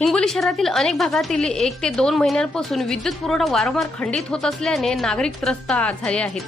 हिंगोली शहरातील अनेक भागातील एक ते दोन महिन्यांपासून विद्युत पुरवठा वारंवार खंडित होत असल्याने नागरिक त्रस्त झाले आहेत.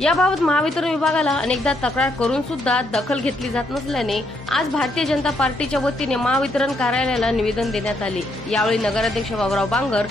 याबाबत महावितरण विभागाला अनेकदा तक्रार करून सुद्धा दखल घेतली जात नसल्याने आज भारतीय जनता पार्टीच्या वतीने महावितरण कार्यालयाला निवेदन देण्यात आले. यावेळी नगराध्यक्ष बाबुराव बांगर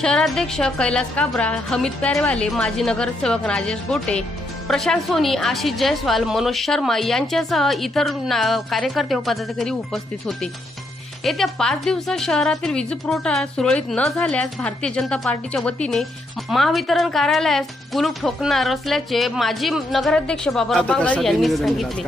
शहराध्यक्ष कैलास काबरा हमीद प्यारेवाले माजी नगरसेवक राजेश गोटे प्रशांत सोनी आशिष जयस्वाल मनोज शर्मा यांच्यासह इतर ना- कार्यकर्ते व पदाधिकारी उपस्थित होते. येत्या पाच दिवसात शहरातील वीज पुरवठा सुरळीत न झाल्यास भारतीय जनता पार्टीच्या वतीने महावितरण कार्यालयास कुलूप ठोकणार असल्याचे माजी नगराध्यक्ष बाबुराव आता बांगर यांनी? सांगितले?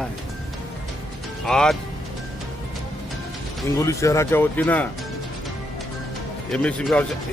आज हिंगोली शहराच्या वतीनं M S C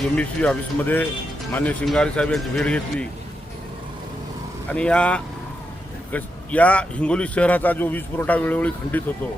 M S C ऑफिसमध्ये मान्य शिंगारे साहेब यांची भेट घेतली आणि या या हिंगोली शहराचा जो वीज पुरवठा वेळोवेळी खंडित होतो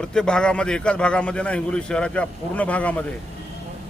प्रत्येक भागामध्ये एकाच भागामध्ये ना हिंगोली शहराच्या पूर्ण भागामध्ये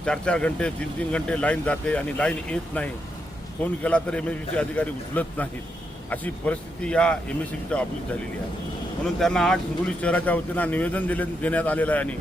चार चार घंटे तीन तीन घंटे लाईन जाते आणि लाईन येत नाही. फोन केला तर एम एस अधिकारी उचलत नाहीत. अशी परिस्थिती या एम एस सीच्या ऑफिस झालेली आहे. म्हणून त्यांना आज हिंगोली शहराच्या वतीनं निवेदन दिले देण्यात आलेलं आहे आणि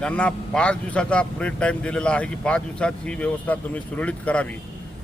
त्यांना पाच दिवसाचा प्रेड टाईम दिलेला आहे की पाच दिवसात ही व्यवस्था तुम्ही सुरळीत करावी.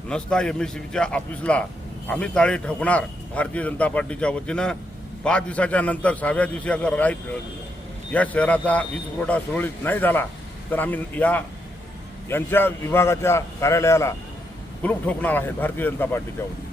नसता एम एस सीच्या ऑफिसला आम्ही ताळे ठोकणार. भारतीय जनता पार्टीच्या वतीनं पाच दिवसाच्या नंतर सहाव्या दिवशी अगर राईट या शहराचा वीज पुरवठा सुरळीत नाही झाला तर आम्ही या यांच्या विभागाच्या कार्यालयाला कुलूप ठोकणार आहे भारतीय जनता पार्टीच्या वतीने.